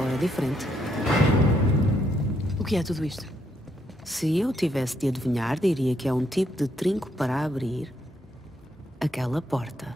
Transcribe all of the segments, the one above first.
Hora diferente. O que é tudo isto? Se eu tivesse de adivinhar, diria que é um tipo de trinco para abrir aquela porta.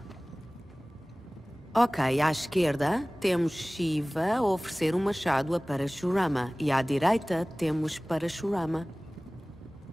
Ok, à esquerda temos Shiva a oferecer um machado a Parashurama e à direita temos Parashurama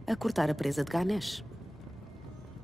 a cortar a presa de Ganesh.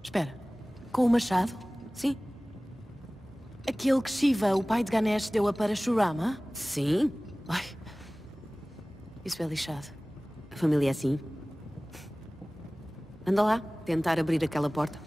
Espera. Com o machado? Sim. Aquele que Shiva, o pai de Ganesh, deu a Parashurama? Sim. Ai. Isso é lixado. A família é assim. Anda lá, tentar abrir aquela porta.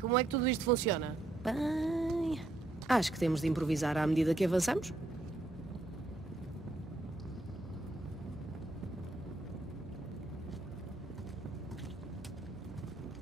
Como é que tudo isto funciona? Bem... Acho que temos de improvisar à medida que avançamos.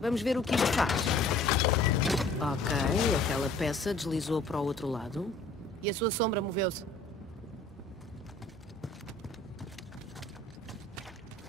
Vamos ver o que isto faz. Ok, aquela peça deslizou para o outro lado. E a sua sombra moveu-se?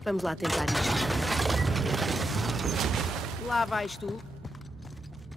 Vamos lá tentar isto. Lá vais tu.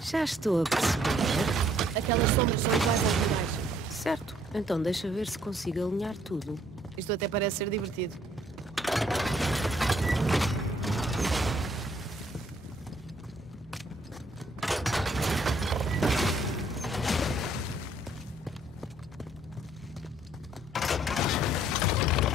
Já estou a perceber. Aquelas sombras são iguais aos. Certo. Então deixa ver se consigo alinhar tudo. Isto até parece ser divertido.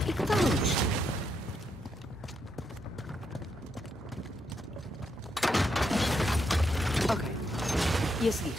E que tal isto? Ok. E a seguir?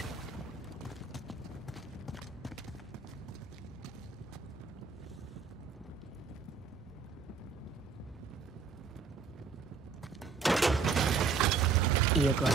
E agora?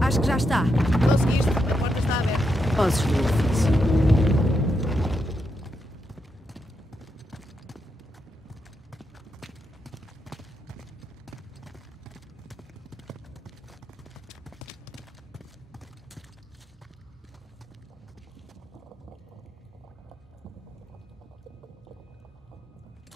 Acho que já está. Conseguiste? A porta está aberta. Ossos do ofício.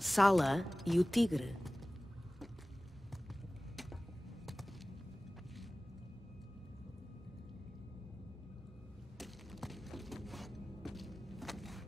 Sala e o tigre.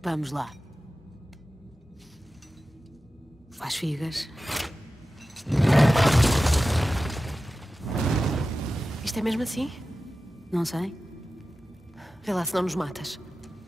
Vamos lá. Faz figas. Isto é mesmo assim? Não sei. Vê lá se não nos matas.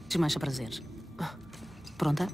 Desmancha prazeres. Pronta?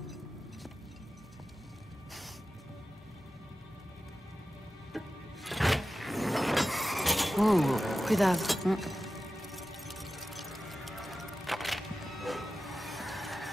Uh, cuidado.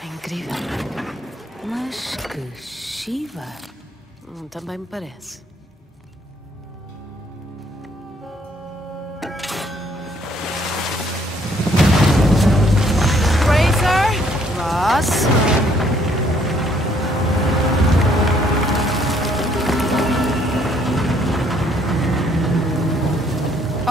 É incrível. Mas que Shiva. Hum, também me parece.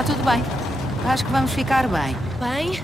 Está tudo bem. Acho que vamos ficar bem. Bem,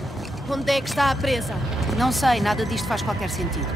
onde é que está a presa? Não sei, nada disto faz qualquer sentido.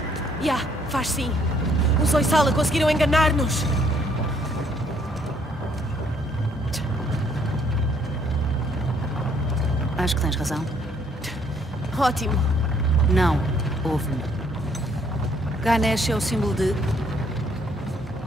Ya, faz sim. Os Oisala conseguiram enganar-nos. Acho que tens razão. Ótimo. Não, ouve-me. Ganesh é o símbolo de...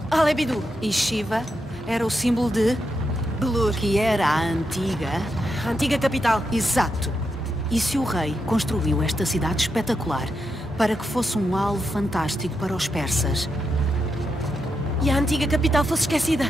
Alebidu, E Shiva era o símbolo de... Belur, Que era a antiga... a antiga capital. Exato. E se o rei construiu esta cidade espetacular para que fosse um alvo fantástico para os persas, E a antiga capital fosse esquecida.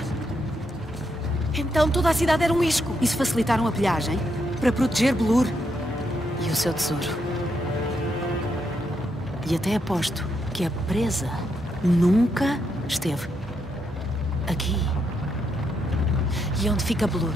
Então toda a cidade era um isco. e se facilitaram a pilhagem para proteger Belur, E o seu tesouro? e até aposto que a presa nunca esteve aqui. E onde fica Blur?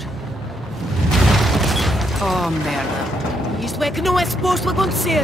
Oh, merda. Isto é que não é suposto acontecer.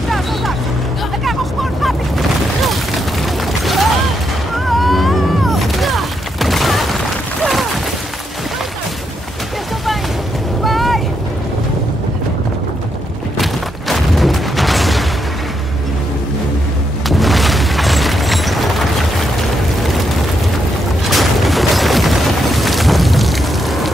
Está soldados! soltar! Agarra os cornos, rápido! Não! Ah!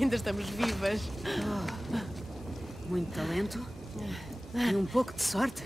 Que ainda estamos vivas? Muito talento. E um pouco de sorte.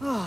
Oh.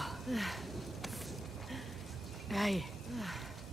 Ai.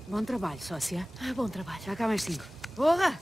Bom trabalho, sócia. Ah, bom trabalho. Já cá mais cinco. Porra!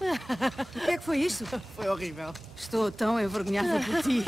O que é que foi isso? Foi horrível. Estou tão envergonhada por ti.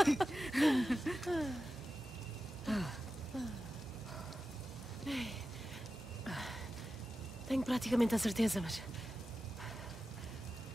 Tenho praticamente a certeza, mas...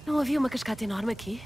Não havia uma cascata enorme aqui?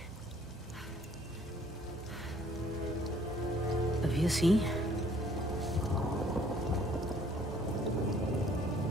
Havia sim.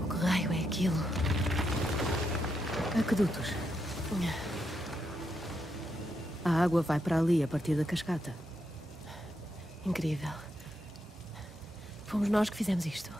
O que raio é aquilo? Aquedutos. A água vai para ali a partir da cascata. Incrível. Fomos nós que fizemos isto.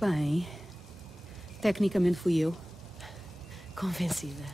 Bem, tecnicamente fui eu. Convencida.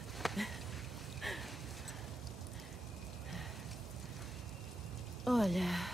Olha...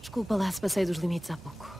Desculpa lá se passei dos limites há pouco.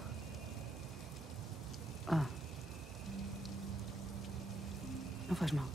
Ah. Não faz mal.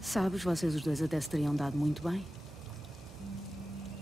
Sabes, vocês os dois até se teriam dado muito bem.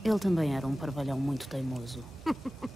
Ele também era um parvalhão muito teimoso.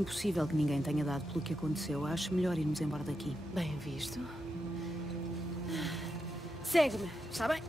impossível que ninguém tenha dado pelo que aconteceu. Acho melhor irmos embora daqui. Bem visto. Segue-me, está bem?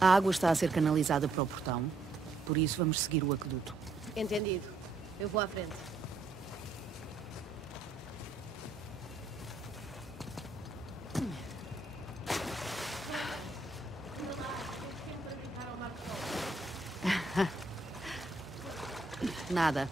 A água está a ser canalizada para o portão, por isso vamos seguir o aqueduto. Entendido. Eu vou à frente. Nada.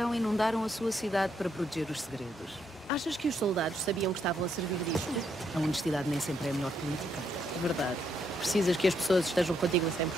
Então inundaram a sua cidade para proteger os segredos. Achas que os soldados sabiam que estavam a servir disto? A honestidade nem sempre é a melhor política. Verdade. Precisas que as pessoas estejam contigo a 100%.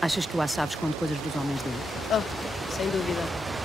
Achas que o Assab esconde coisas dos homens dele? Oh, sem dúvida.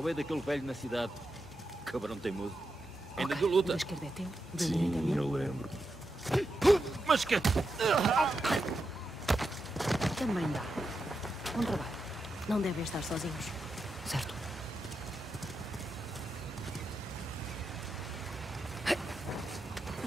Ou é daquele velho na cidade. Cabrão teimoso. Ainda Ok, de luta. Da esquerda é teu, da direita é meu. eu lembro. Mas que... Também dá. Bom trabalho. Não devem estar sozinhos. Certo.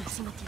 Acima de ti.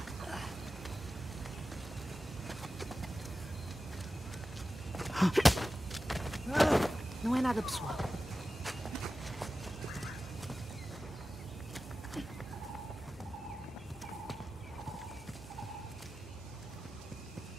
Não é nada pessoal.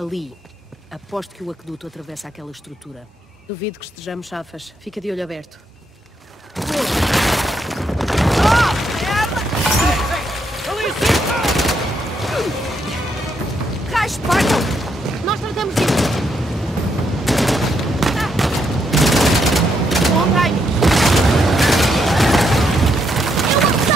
Ali. Aposto que o aqueduto atravessa aquela estrutura. Duvido que estejamos chafas. Fica de olho aberto.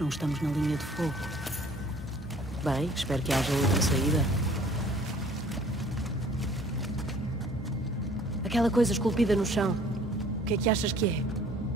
Não estamos na linha de fogo. Bem, espero que haja outra saída. Aquela coisa esculpida no chão. O que é que achas que é?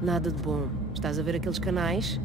Nada de bom. Estás a ver aqueles canais?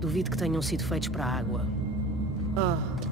Duvido que tenham sido feitos para a água. Oh,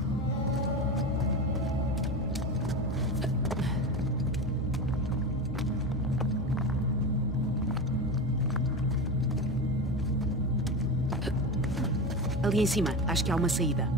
Ali em cima, acho que há uma saída.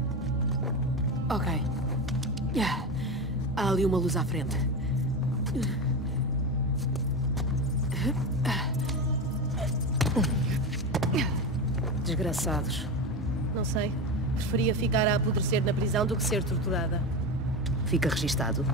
Ok. Há ali uma luz à frente. Desgraçados. não sei. Preferia ficar a apodrecer na prisão do que ser torturada. Fica registado.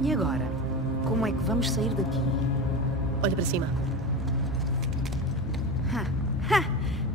E agora? Como é que vamos sair daqui? Olha para cima.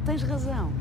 Tens razão.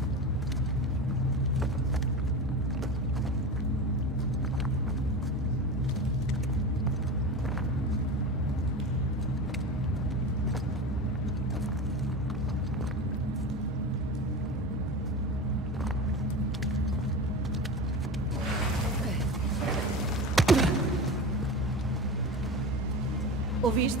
Ouviste?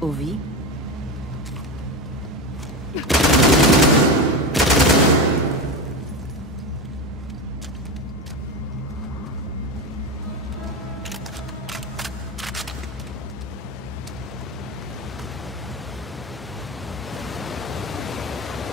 Ouvi?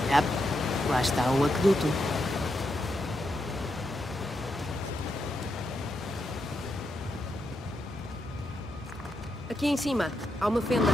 Yep, lá está o aqueduto. Aqui em cima. Há uma fenda.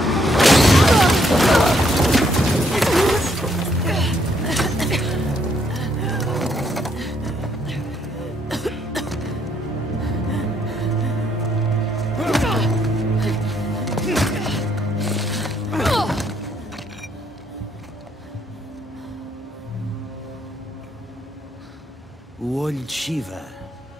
O olho de Shiva.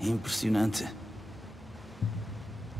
Impressionante.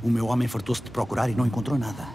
O meu homem fartou-se de procurar e não encontrou nada.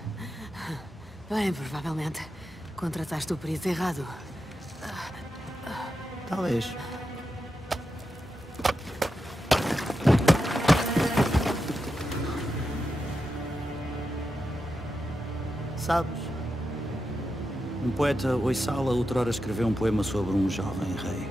Bem, provavelmente. Contrataste o perito errado. Talvez. Sabes? Um poeta Oissala outrora escreveu um poema sobre um jovem rei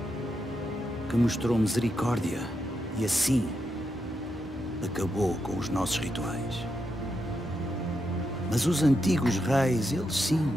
que mostrou misericórdia e assim acabou com os nossos rituais. Mas os antigos reis, eles sim,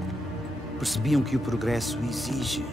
percebiam que o progresso exige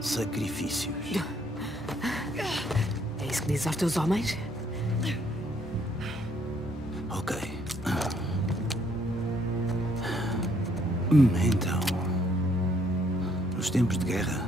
sacrifícios. É isso que dizes aos teus homens? Ok. Hum, Então, nos tempos de guerra,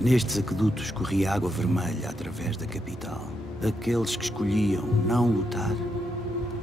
nestes aquedutos corria água vermelha através da capital. Aqueles que escolhiam não lutar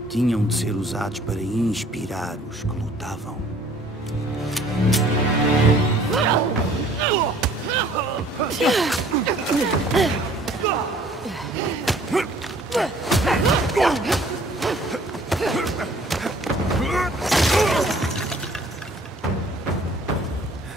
tinham de ser usados para inspirar os que lutavam.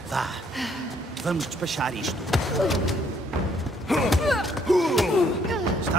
Vá, vamos despachar isto.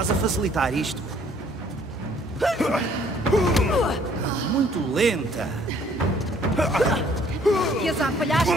Estás a facilitar isto? Muito lenta. E azar, falhaste?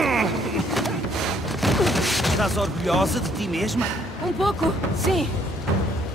Estás orgulhosa de ti mesma? Um pouco, sim.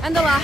Anda lá.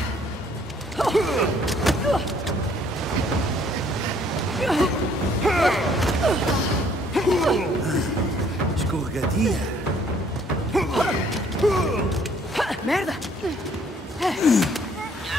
Escorregadia. Merda!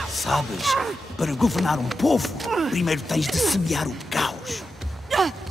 Sabes, para governar um povo, primeiro tens de semear o caos.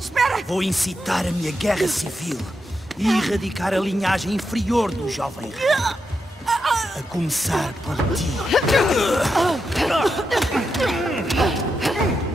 Espera! Vou incitar a minha guerra civil e erradicar a linhagem inferior do jovem rei. A começar por ti.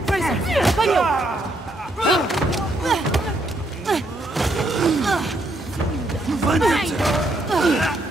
Fraser! Levanta-te!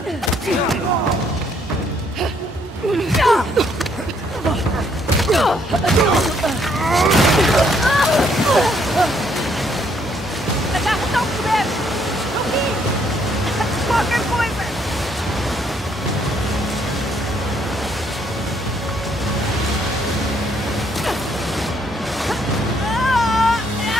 Oh!